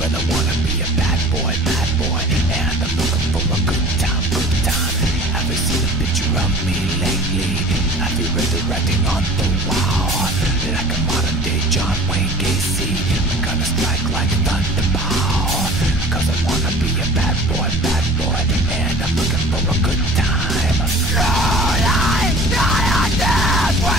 when I wanna be a bad boy, bad boy, and I'm looking for a good time, good time. Have you seen a picture of me lately? Have you read the writing on the wall? Like a modern day John Wayne Gacy, I'm gonna strike like thunderball. Cause I wanna be a bad boy, bad boy, and I'm looking for a good time.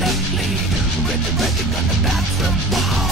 lately Read the record on the bathroom wall.